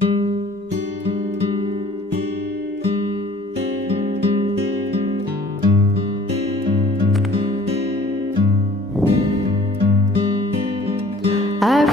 I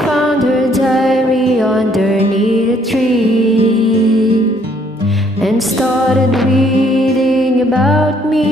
found her diary underneath a tree and started reading about me.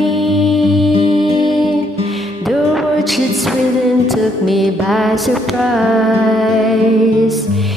The words she'd took me by surprise.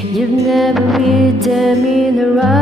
You've never read them in her eyes.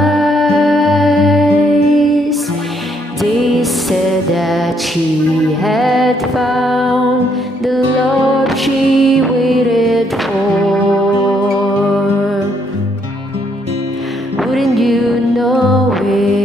They said that she had found the love she waited for. Wouldn't you know it?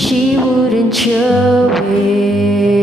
She wouldn't show it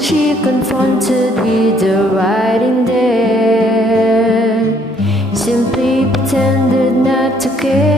she confronted with the writing there. Simply pretended not to care.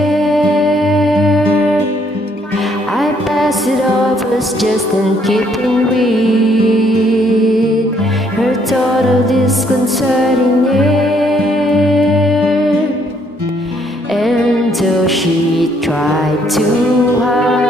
I passed it off as just in keeping with her total disconcerting air. And though she tried to hide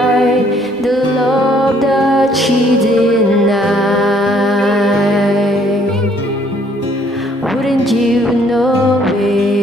wouldn't you know it?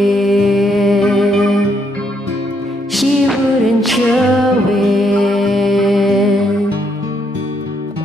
She wouldn't show it.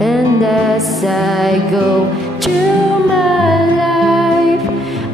And as I go through my life,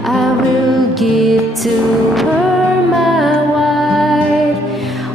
I will give to her my wife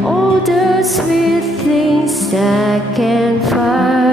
all the sweet things I can find.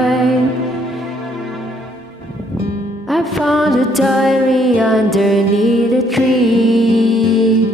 Found a diary underneath a tree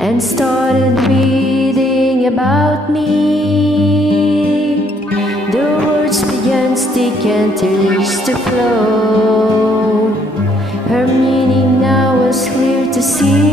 and started reading about me. The words began stick and tears to flow. Her meaning now was clear to see.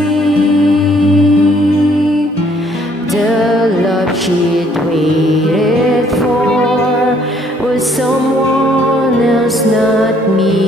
The love she'd waited for was someone else, not me.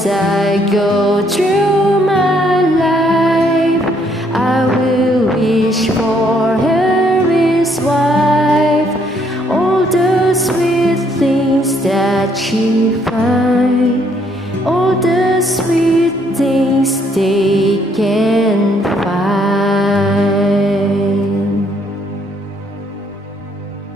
as I go through my life, I will wish for her his wife all the sweet things that she finds.